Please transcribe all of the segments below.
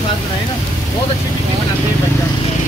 साथ बनाए ना बहुत अच्छी टिक्की बनाते हैं बच्चा।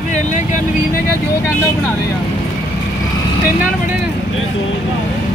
ਕਿਹਾ ਵੇਲ ਨੇ ਕਿਹਾ ਨਵੀਨ ਨੇ ਕਿਹਾ ਜੋ ਕਹਿੰਦਾ ਉਹ ਬਣਾ ਦੇ ਆ ਤਿੰਨਾਂ ਨੂੰ ਬੜੇ ਨੇ। ਇਹ ਦੋ।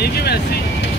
बनाई है कि वैसे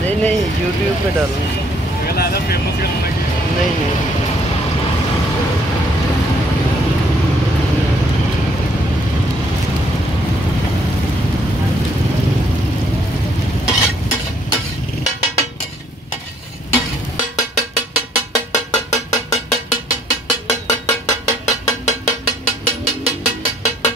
नहीं नहीं यूट्यूब पे डालूँगा फ़ेमस करना नहीं नहीं।